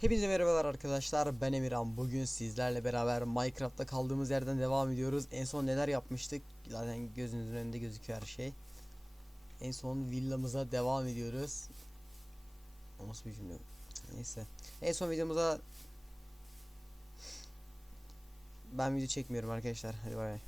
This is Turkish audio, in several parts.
Hepinize merhabalar arkadaşlar. Ben Emirhan. Bugün sizlerle beraber Minecraft'ta kaldığımız yerden devam ediyoruz. En son neler yapmıştık? Zaten gözünüzün önünde gözüküyor her şey. En son villamıza devam ediyoruz. O nasıl bir cümle? Neyse. En son videomuza Ben video çekmiyorum arkadaşlar. Hadi bay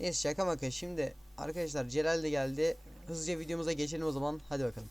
Neyse şaka maka. Şimdi arkadaşlar Celal de geldi. Hızlıca videomuza geçelim o zaman. Hadi bakalım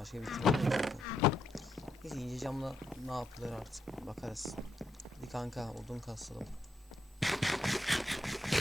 Başka bir ihtimal yok. Neyse ince camla ne yapılır artık bakarız. Hadi kanka odun kasalım.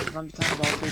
Buradan bir tane balta.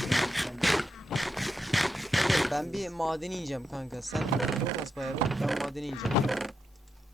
Evet, ben bir madene ineceğim kanka. Sen odun kas bayağı bak ben madene ineceğim.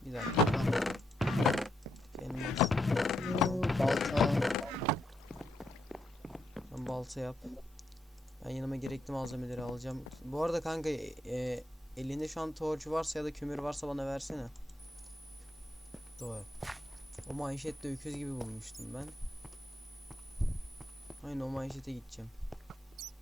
Bir dakika. Elmas. Balta. Sen balta yap. Ben yanıma gerekli malzemeleri alacağım. Bu arada kanka e, elinde şu an torç varsa ya da kömür varsa bana versene. Doğru. O manşette öküz gibi bulmuştum ben. Aynen o manşete gideceğim.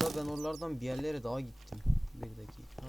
Da ben oralardan bir yerlere daha gittim. Bir dakika.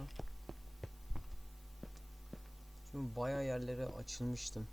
Şimdi bayağı yerlere açılmıştım.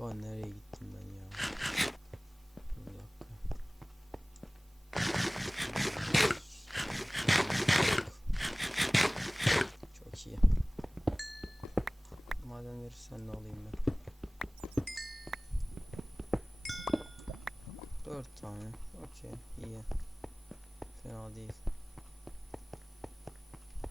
Lan gittim ben ya? Bir dakika. Çok iyi. Maden verirsen ne alayım ben? Dört tane. Okey, iyi. Fena değil.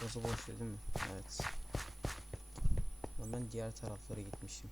Burası boş değil mi? Evet. Ben diğer taraflara gitmişim.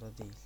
Bu taraflara değil.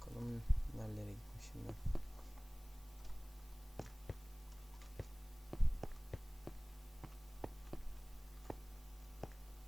Bakalım nerelere gitmişim ben.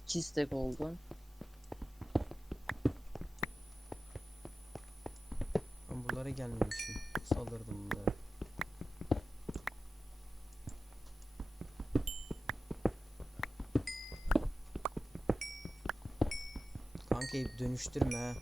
İki stack oldu. Ben buralara gelmemişim. Saldırdım bunları. Kanka dönüştürme ha.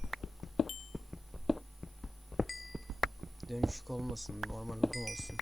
Dönüşük olmasın. Normal uzun olsun.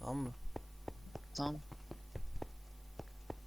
Tamam mı? Tam.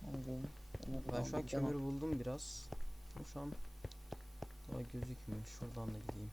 Oldu. Onu Ben şu an kömür buldum biraz. Şu an daha gözükmüyor. Şuradan da gideyim.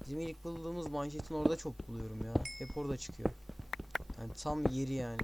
Bizim ilk bulduğumuz manşetin orada çok buluyorum ya. Hep orada çıkıyor. Yani tam yeri yani.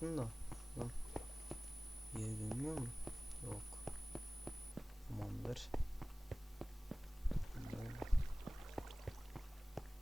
Buradan açtım da. Şuradan geri dönüyor mu? Yok. Tamamdır.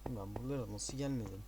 Ben buralara nasıl gelmedim?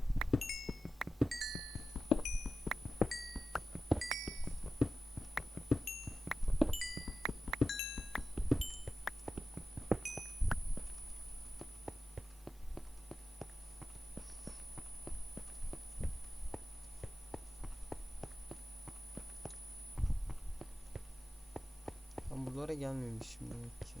Buralara gelmemişim demek ki.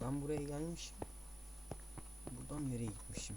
Ben buraya gelmişim. Buradan nereye gitmişim?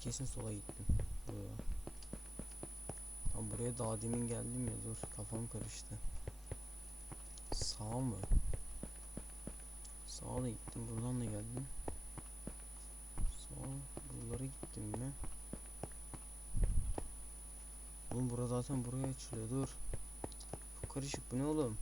Kesin sola gittim. Buraya. Tam buraya daha demin geldim ya dur kafam karıştı. Sağ mı? Sağa da gittim buradan da geldim. Sağ buralara gittim mi? Oğlum bura zaten buraya açılıyor dur. Çok karışık bu ne oğlum?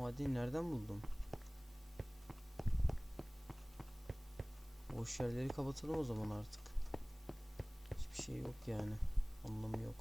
Madeni nereden buldum? Boş yerleri kapatalım o zaman artık. Hiçbir şey yok yani. Anlamı yok.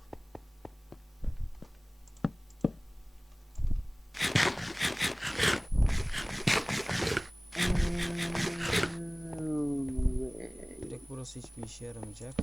Direkt burası hiçbir işe yaramayacak.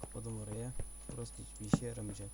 Kapadım oraya. Burası da hiçbir işe yaramayacak.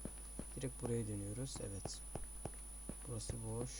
Direkt buraya dönüyoruz. Evet. Burası boş.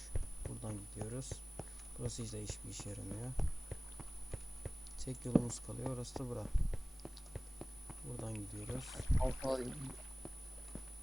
Buradan gidiyoruz. Burası hiç de hiçbir işe yaramıyor. Tek yolumuz kalıyor. Orası da bura. Buradan gidiyoruz.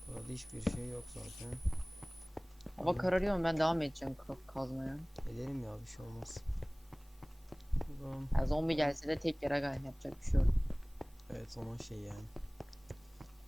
Burada hiçbir şey yok zaten. Hava kararıyor mu? Ben devam edeceğim ka- kazmaya. Edelim ya bir şey olmaz. Buradan Ya zombi gelse de tek yere gay yapacak bir şey yok. Evet onun şey yani.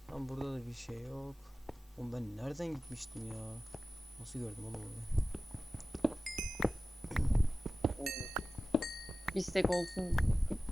Tam burada da bir şey yok. Oğlum ben nereden gitmiştim ya? Nasıl gördüm onu orada? Bir stek olsun.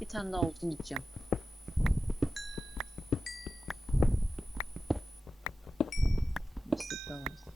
Bir, tane daha olsun gideceğim. Bir stek daha olsun.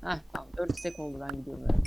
Heh tamam 4 stek oldu ben gidiyorum eve.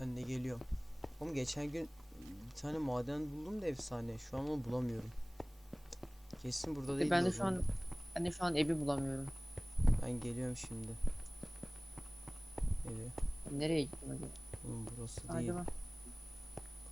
Ben de geliyorum. Oğlum geçen gün bir tane maden buldum da efsane. Şu an onu bulamıyorum. Kesin burada değil. E, ben de şu an ben de şu an evi bulamıyorum. Ben geliyorum şimdi. Evi. Nereye gittim acaba? Oğlum burası değil. Acaba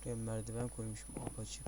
Buraya merdiven koymuşum apaçık.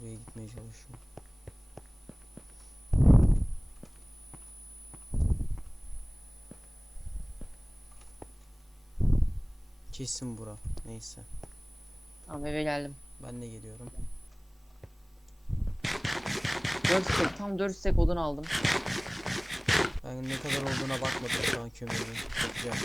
Buraya gitmeye çalışıyorum. Kesin bura. Neyse. Tamam eve geldim. Ben de geliyorum. 4 stek tam 4 stek odun aldım. Ben ne kadar olduğuna bakmadım şu an kömürün. Bakacağım.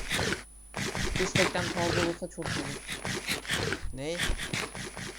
Bir stekten fazla olursa çok iyi olur. Ney?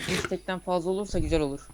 Bir stekten fazla olursa güzel olur.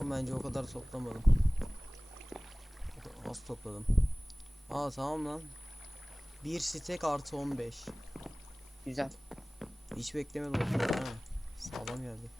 Ama bence o kadar toplamadım. Az topladım. Aa tamam lan. Bir stek artı 15. Güzel. Hiç beklemedim ha. Sağlam geldi.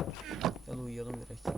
Gel uyuyalım direkt.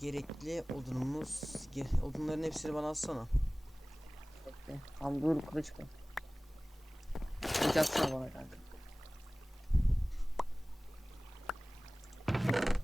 Gerekli odunumuz. Ge- odunların hepsini bana atsana. Bekle. Tamam dur kılıç koy. Kılıç atsana bana kanka.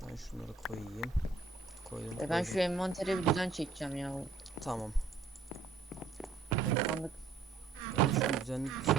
Ben şunları koyayım. Koydum. E ben koydum. şu envantere bir düzen çekeceğim ya. Tamam. düzenli bir şey.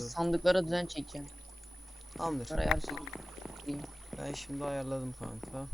Sandıklara düzen çekeceğim. Tamamdır. Şey ben şimdi ayarladım kanka.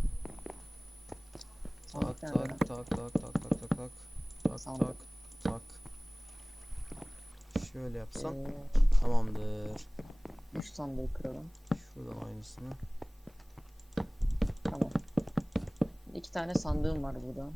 Tak tak tak tak tak tak tak tak. Tak tak tak. Şöyle yapsam ee, tamamdır. 3 sandığı kıralım. Şuradan aynısını. Tamam. İki tane sandığım var burada.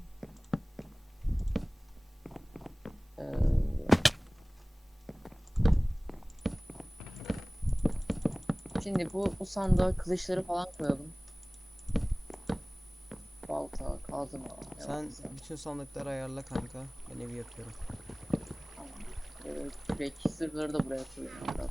Şimdi bu, bu sandığa kılıçları falan koyalım. Balta, kazma. ne Sen varsa. bütün sandıkları ayarla kanka. Ben evi yapıyorum. Ee, kürek, zırhları da buraya koyuyorum biraz.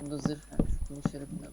Bunda zırh, yani şu kılıçları bunlar.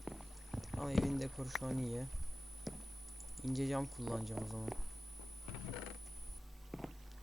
Ama evin dekoru şu an iyi. İnce cam kullanacağım o zaman.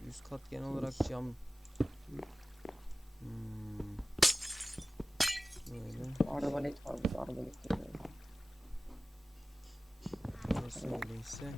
Üst kat genel olarak cam. Hmm. Böyle. Arbalet var burada, arbalet de koyalım. Burası öyleyse.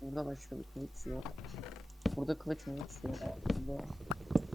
Burada başka bir kılıç yok. Burada kılıç mı yok? Burada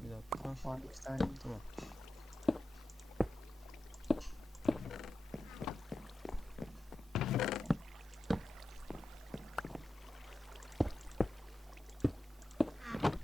Bir dakika. var iki tane. Tamam.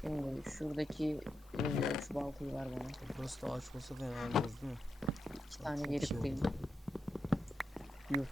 Şimdi şuradaki e, şu baltayı ver bana. Burası da ağaç olsa fena olmaz değil mi? Tane geri koyayım. Yok.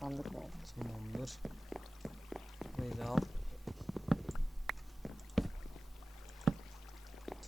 Sandık var. Tamamdır. Burayı da al.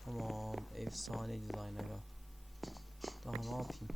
Tamam. Efsane dizayn aga. Daha ne yapayım?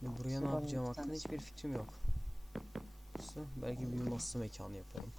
Şimdi buraya ne Şuradan yapacağım hakkında hiçbir fikrim yok. Belki bir masa mekanı yaparım.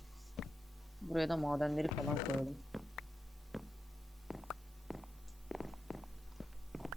Buraya da madenleri falan koyalım.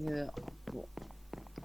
Ee, bu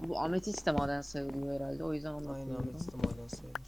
Bu ametist de maden sayılıyor herhalde. O yüzden onu Aynı koyuyorum. ametist maden sayılır.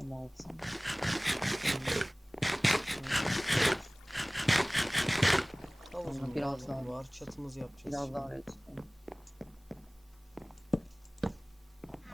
Ama altın. Havuzumuz biraz daha- var. Çatımızı yapacağız. Biraz şimdi. daha redstone.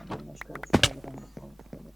Maden başka bir şey alırım, bakalım şöyle.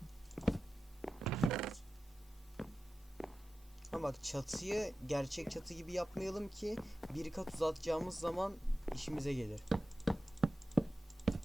Ama bak çatıyı gerçek çatı gibi yapmayalım ki bir kat uzatacağımız zaman işimize gelir.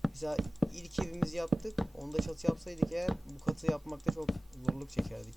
Mesela ilk evimizi yaptık. Onda çatı yapsaydık eğer bu katı yapmakta çok zorluk çekerdik.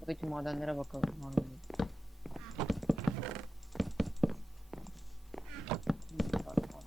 Buradaki madenlere bakalım mı? Hmm, var, var.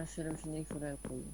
Ben şöyle bir şimdilik şuraya koyayım.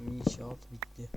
İnşaat bitti.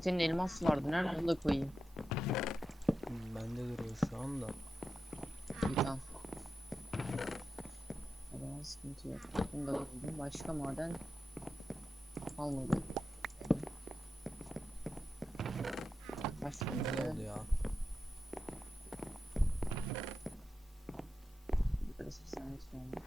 Senin elmas vardı. Nerede onu da koyayım. Bende duruyor şu anda. Tamam. O zaman sıkıntı yok. Bunu da buldum. Başka maden almadım. Başka Güzel maden. oldu ya. Burası bir saniye sonra.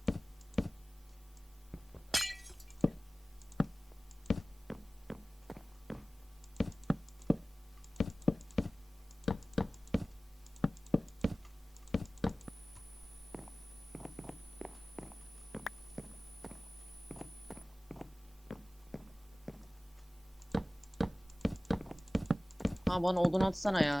Ha bana odun atsana ya.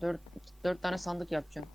Dört, dört tane sandık yapacağım.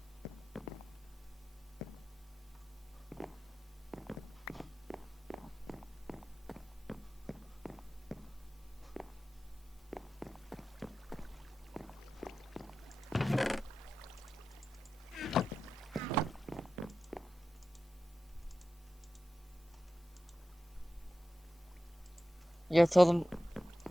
Yatalım.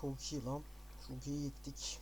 Çok iyi lan. Çok iyi gittik.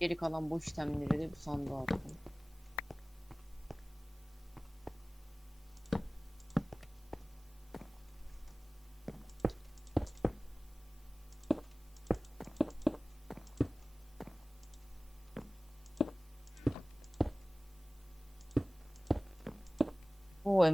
Geri kalan boş itemleri de bu sandığa attım.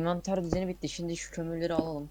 envanter düzeni bitti. Şimdi şu kömürleri alalım.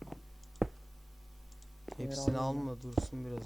Hepsini alalım. alma dursun biraz.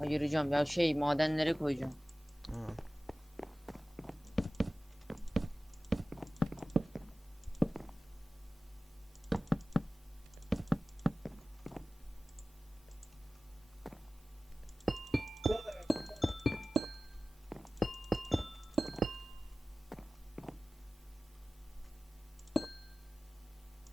Ayıracağım ya şey madenlere koyacağım.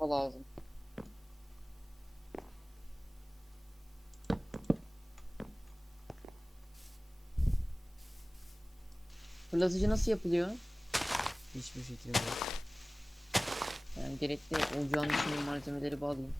Kafa lazım. Fırlatıcı nasıl yapılıyor? Hiçbir fikrim yok. Yani gerekli ocağın içine malzemeleri bağlayayım.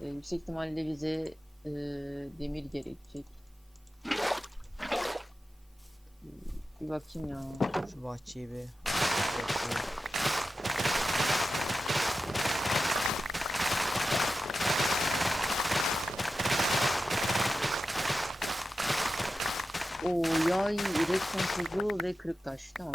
Ee, yüksek ihtimalle bize e, demir gerekecek. Bir bakayım ya. Şu bahçeyi bir Oo yay, redstone tuzu ve kırık taş. Tamam.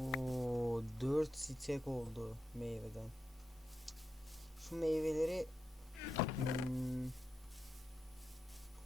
Oo 4 stek oldu meyveden. Şu meyveleri hmm,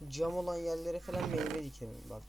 cam olan yerlere falan meyve dikelim bak.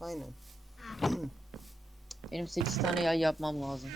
Aynen. Benim 8 tane yay yapmam lazım.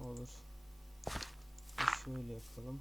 Olur. Şöyle yapalım.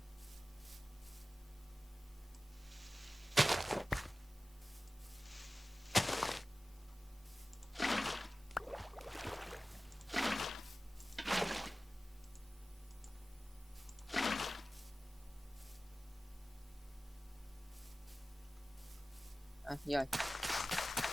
Heh, yay.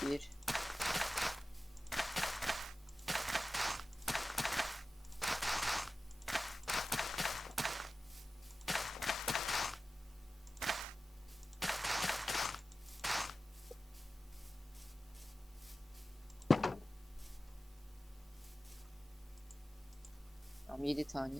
Bir. Tamam 7 tane.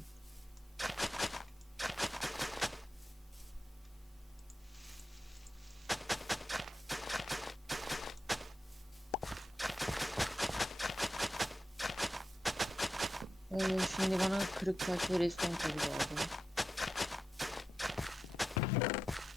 Ee, şimdi bana kırık taş ve redstone tozu lazım.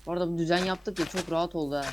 Bu arada bu düzen yaptık ya çok rahat oldu ha.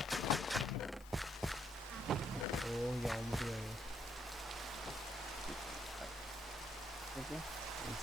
Oo yağmur yağıyor.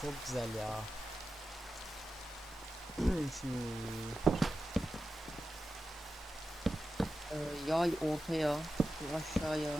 Çok güzel ya. Şimdi Ee, yay ortaya, aşağıya.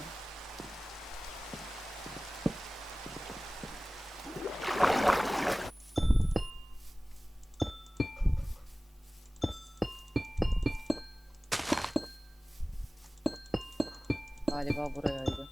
Galiba burayaydı.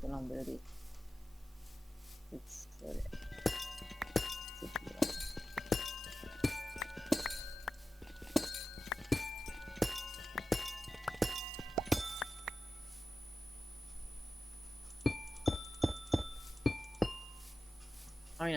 Tamam böyle değil.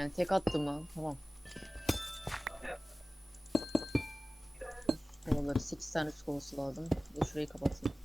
Aynen tek attım lan tamam. Kovaları 8 tane su kovası lazım. De şurayı kapatayım.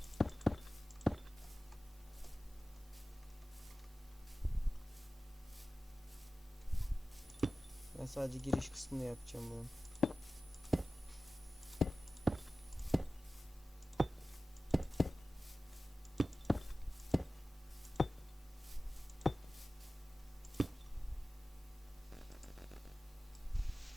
ben sadece giriş kısmını yapacağım bunun.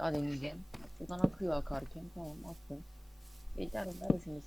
Daha deneyeceğim. Buradan akıyor akarken tamam attım. Yeter ver şimdi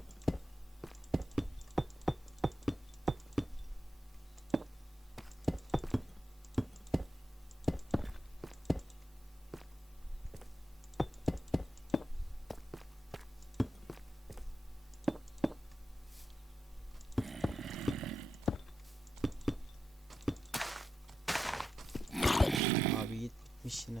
işini.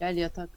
Gel yatak.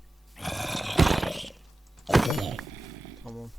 Tamam.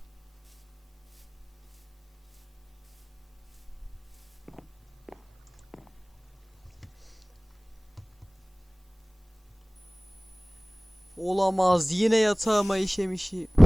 Olamaz. Yine yatağıma işemişim.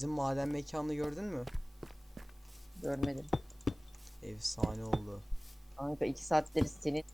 Bizim maden mekanını gördün mü? Görmedim. Efsane oldu. Kanka iki saattir senin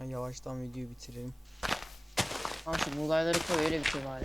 Ha, yavaştan videoyu bitirelim. Kanka buğdayları koy öyle bir şey bari.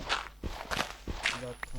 Bir dakika.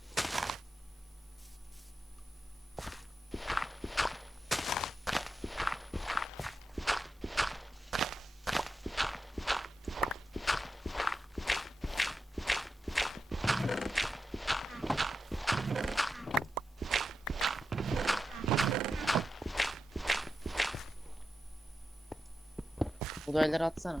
Buğdayları atsana.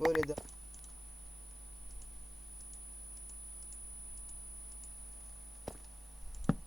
Böyle de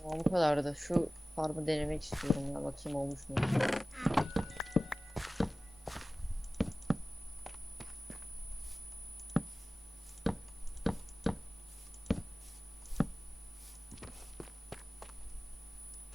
Ama bu kadar da şu farmı denemek istiyorum ya bakayım olmuş mu?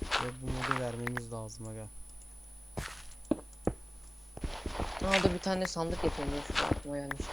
ve bu modu vermemiz lazım aga. Aa dur bir tane sandık yapayım dur şu aklıma gelmiş.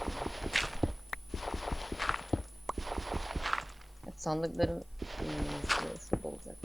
Evet, sandıkların hmm, şurada, şurada olacak.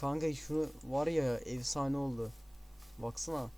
Kanka şunu var ya efsane oldu. Baksana.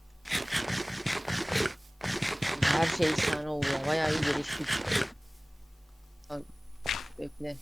Her şey efsane oldu ya bayağı iyi geliştik. Bak, Bekle.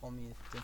Tam yetti.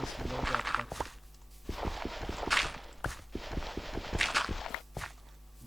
Nasıl böyle yapmak?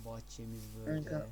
Bahçemiz böyle. Kanka.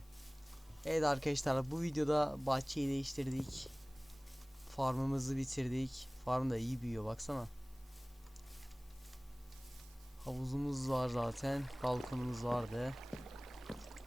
Evet arkadaşlar bu videoda bahçeyi değiştirdik. Farmımızı bitirdik. Farm da iyi büyüyor baksana. Havuzumuz var zaten. Balkonumuz vardı.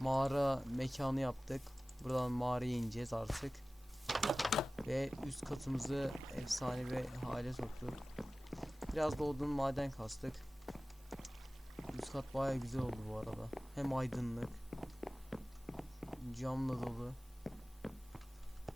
Mağara mekanı yaptık. Buradan mağaraya ineceğiz artık. Ve üst katımızı efsane bir hale soktuk. Biraz da odun maden kastık. Üst kat baya güzel oldu bu arada. Hem aydınlık. Camla dolu.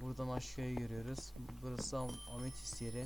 Buradan aşağıya görüyoruz. Burası am ametist yeri.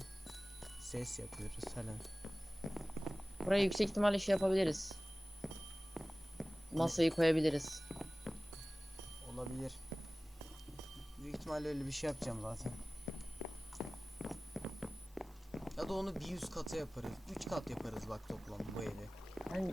Ses yapıyoruz falan. Buraya yüksek ihtimalle şey yapabiliriz. Masayı koyabiliriz. Olabilir. Büyük ihtimalle öyle bir şey yapacağım zaten. Ya da onu bir üst kata yaparız. Üç kat yaparız bak toplam bu evi. Ben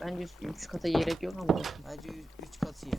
bence üç kata gerek yok ama. Bence üç kat iyi.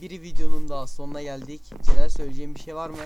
Bir videonun daha sonuna geldik. Celal söyleyeceğim bir şey var mı?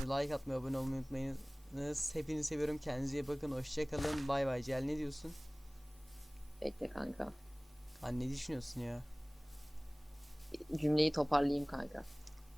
Like atmayı, abone olmayı unutmayınız. Hepinizi seviyorum. Kendinize iyi bakın. Hoşçakalın. Bay bay. Celal ne diyorsun? Bekle kanka. Hani ne düşünüyorsun ya? Cümleyi toparlayayım kanka.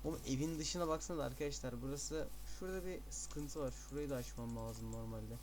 Oğlum evin dışına baksana arkadaşlar. Burası şurada bir sıkıntı var. Şurayı da açmam lazım normalde.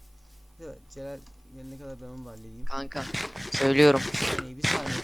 Evet, Celal gelene kadar ben onu da halledeyim. Kanka. Söylüyorum. Saniye, bir saniye.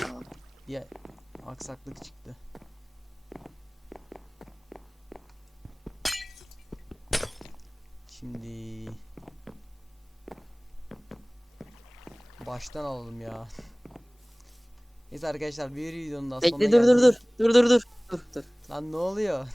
Tamam. Bir aksaklık çıktı. Şimdi baştan alalım ya. Neyse arkadaşlar bir videonun daha sonuna Bekle dur dur geldik. dur. Dur dur dur. Dur dur. Lan ne oluyor?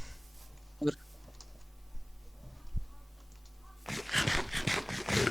Dur.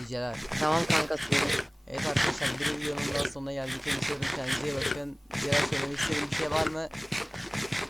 Celal. Tamam kanka söyle. Evet arkadaşlar bir videonun daha sonuna geldik. Konuşuyorum kendinize iyi bakın. Diğer söylemek istediğim bir şey var mı?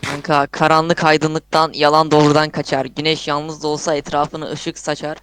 Kanka karanlık aydınlıktan yalan doğrudan kaçar. Güneş yalnız da olsa etrafını ışık saçar.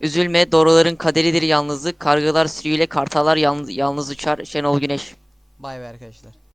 Üzülme doğruların kaderidir yalnızlık. Kargalar sürüyle kartalar yalnız, yalnız uçar. Şenol Güneş. Bay bay arkadaşlar.